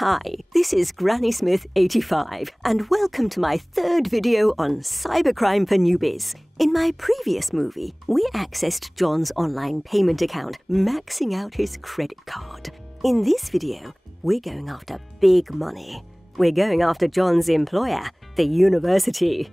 Hi, this is Granny Smith 85, and welcome to my third video on cybercrime for newbies. In my previous movie, we accessed John's online payment account, maxing out his credit card. In this video, we're going after big money. We're going after John's employer, the university.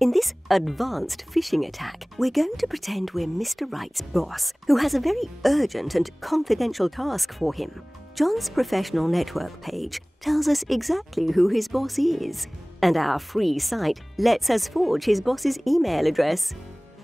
In this advanced phishing attack, we're going to pretend we're Mr. Wright's boss, who has a very urgent and confidential task for him. John's professional network page tells us exactly who his boss is, and our free site lets us forge his boss's email address.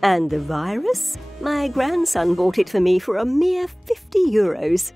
And the virus? My grandson bought it for me for a mere 50 euros.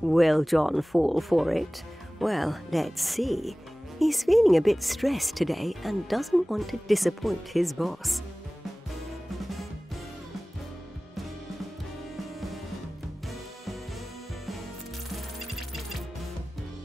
Will John fall for it? Well, let's see. He's feeling a bit stressed today and doesn't want to disappoint his boss.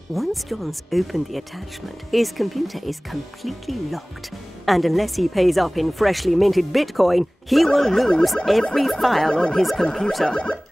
Once John's opened the attachment, his computer is completely locked. And unless he pays up in freshly minted Bitcoin, he will lose every file on his computer.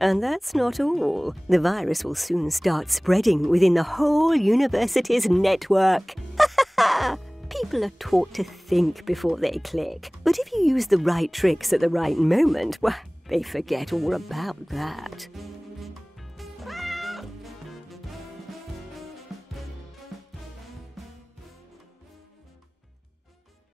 And that's not all. The virus will soon start spreading within the whole university's network. People are taught to think before they click. But if you use the right tricks at the right moment, well, they forget all about that.